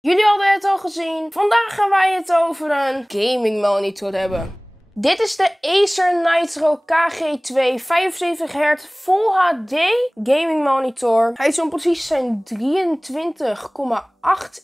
Jullie hadden het al gezien. Vandaag gaan wij het over een gaming monitor hebben. Dit is de Acer Nitro KG2 75 Hz Full HD gaming monitor. Hij is om precies zijn 23,8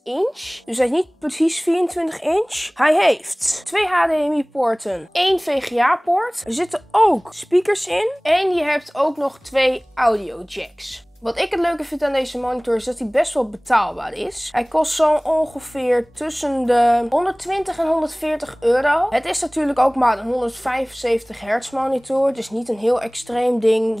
inch. Dus hij is niet precies 24 inch. Hij heeft twee HDMI poorten, één VGA poort. Er zitten ook speakers in. En je hebt ook nog twee audio jacks. Wat ik het leuke vind aan deze monitor is dat hij best wel betaalbaar is. Hij kost zo ongeveer tussen de 120 en 140 euro. Het is natuurlijk ook maar een 175 hertz monitor. Het is niet een heel extreem ding.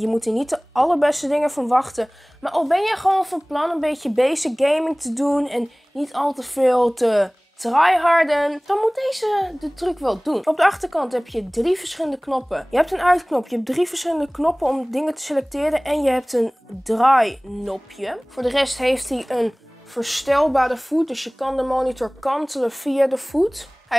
Je moet er niet de allerbeste dingen van wachten. Maar al ben je gewoon van plan een beetje basic gaming te doen en niet al te veel te tryharden, dan moet deze de truc wel doen. Op de achterkant heb je drie verschillende knoppen. Je hebt een uitknop, je hebt drie verschillende knoppen om dingen te selecteren en je hebt een draaiknopje. Voor de rest heeft hij een verstelbare voet, dus je kan de monitor kantelen via de voet. Hij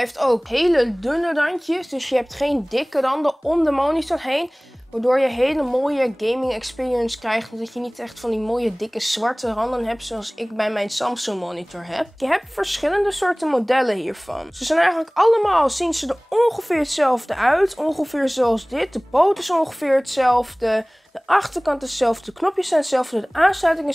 heeft ook hele dunne randjes, dus je hebt geen dikke randen om de monitor heen. Waardoor je hele mooie gaming experience krijgt. Dat je niet echt van die mooie dikke zwarte randen hebt zoals ik bij mijn Samsung monitor heb. Je hebt verschillende soorten modellen hiervan. Ze zijn eigenlijk allemaal, zien ze er ongeveer hetzelfde uit. Ongeveer zoals dit. De poot is ongeveer hetzelfde. De achterkant is hetzelfde. De knopjes zijn hetzelfde. De aansluitingen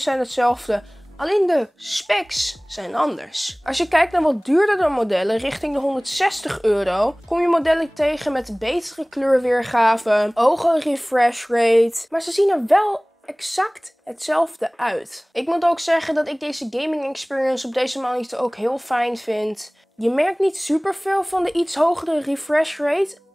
zijn hetzelfde. Alleen de specs zijn anders. Als je kijkt naar wat duurdere modellen, richting de 160 euro, kom je modellen tegen met betere kleurweergave, hoge refresh rate. Maar ze zien er wel exact hetzelfde uit. Ik moet ook zeggen dat ik deze gaming experience op deze monitor ook heel fijn vind. Je merkt niet superveel van de iets hogere refresh rate,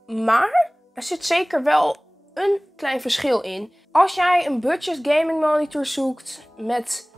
maar er zit zeker wel een klein verschil in. Als jij een budget gaming monitor zoekt met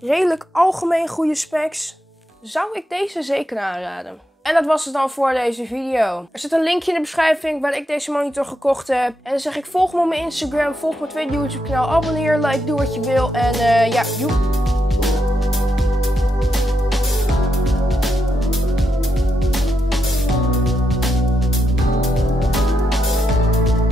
redelijk algemeen goede specs, zou ik deze zeker aanraden. En dat was het dan voor deze video. Er zit een linkje in de beschrijving waar ik deze monitor gekocht heb. En dan zeg ik volg me op mijn Instagram, volg mijn tweede YouTube kanaal, abonneer, like, doe wat je wil. En uh, ja, joep.